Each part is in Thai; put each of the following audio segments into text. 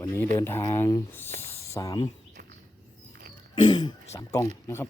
วันนี้เดินทางสามสามกล่องนะครับ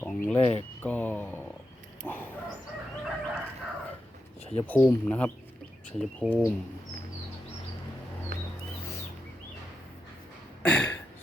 กล่องแรกก็ชัยภูมินะครับชัยภูมิ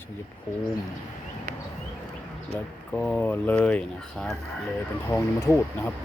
ชัยภูมิแล้วก็เลยนะครับ เลยเป็นทองยมทูตนะครับ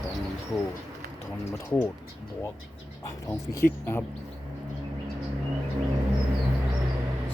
ทองยมทูต ทองยมทูตบวกทองฟรีคิกนะครับ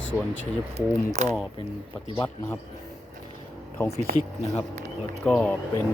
ส่วนชัยภูมิก็เป็นปฏิวัตินะครับ ทองฟรีคิกนะครับ แล้วก็เป็น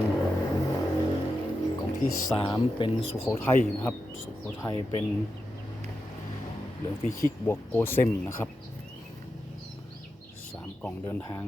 กล่องที่ 3 เป็นสุโขทัยนะครับ สุโขทัยเป็นเหลืองฟรีคิกบวกโกเซมนะครับสามกล่องเดินทาง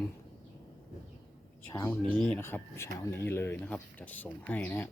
เช้านี้นะครับ เช้านี้เลยนะครับ จัดส่งให้นะฮะ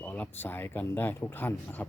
รอรับสายกันได้ทุกท่านนะครับ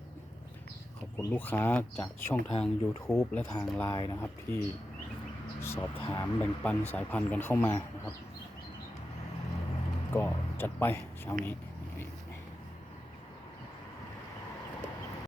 ขอบคุณลูกค้าจากช่องทาง YouTube และทาง Line นะครับ ที่สอบถามแบ่งปันสายพันธุ์กันเข้ามานะครับ ก็จัดไปเช้านี้